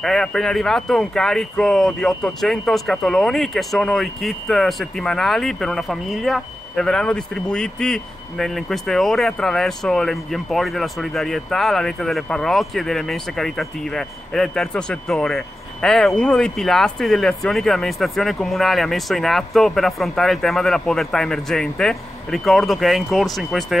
appena arrivato un carico di 800 scatoloni che sono i kit settimanali per una famiglia e verranno distribuiti in queste ore attraverso gli empori della solidarietà, la rete delle parrocchie, delle mense caritative e del terzo settore. È uno dei pilastri delle azioni che l'amministrazione comunale ha messo in atto per affrontare il tema della povertà emergente. Ricordo che è in corso in queste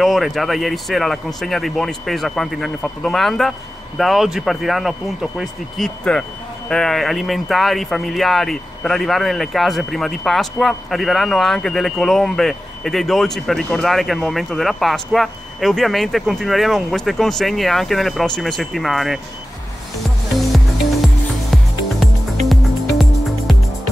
ore, già da ieri sera, la consegna dei buoni spesa a quanti ne hanno fatto domanda. Da oggi partiranno appunto questi kit eh, alimentari familiari per arrivare nelle case prima di Pasqua. Arriveranno anche delle colombe e dei dolci per ricordare che è il momento della Pasqua e ovviamente continueremo con queste consegne anche nelle prossime settimane.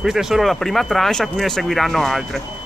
Questa è solo la prima tranche a cui ne seguiranno altre.